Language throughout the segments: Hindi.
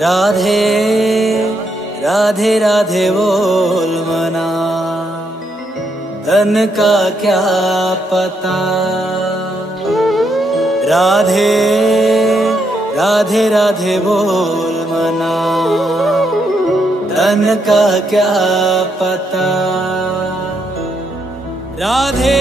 राधे राधे राधे बोल मना। धन का क्या पता? राधे राधे राधे बोल मना। धन का क्या पता? राधे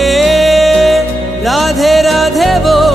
राधे राधे बोल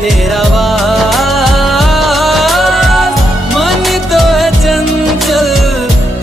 तेरा वास। मन तो है चंचल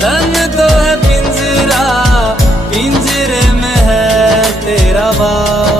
तन तो है पिंजरा, पिंजरे में है तेरा वास।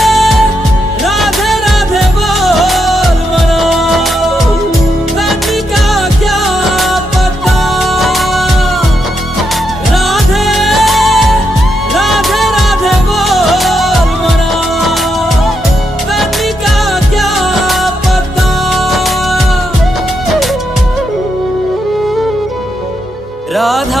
राधा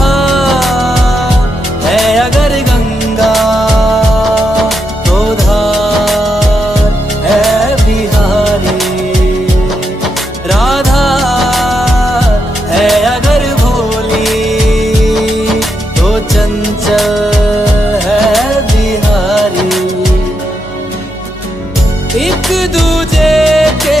एक दूजे के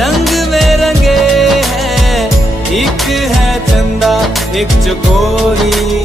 रंग में रंगे हैं। एक है चंदा, एक चकोरी।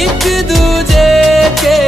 एक दूजे के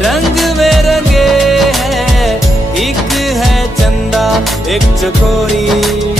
रंग में रंगे हैं। एक है चंदा, एक चकोरी।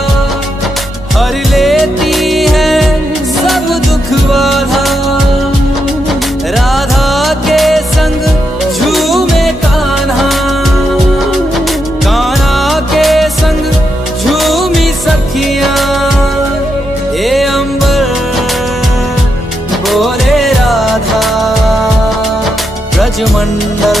मंडल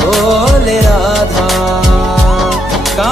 बोले राधा का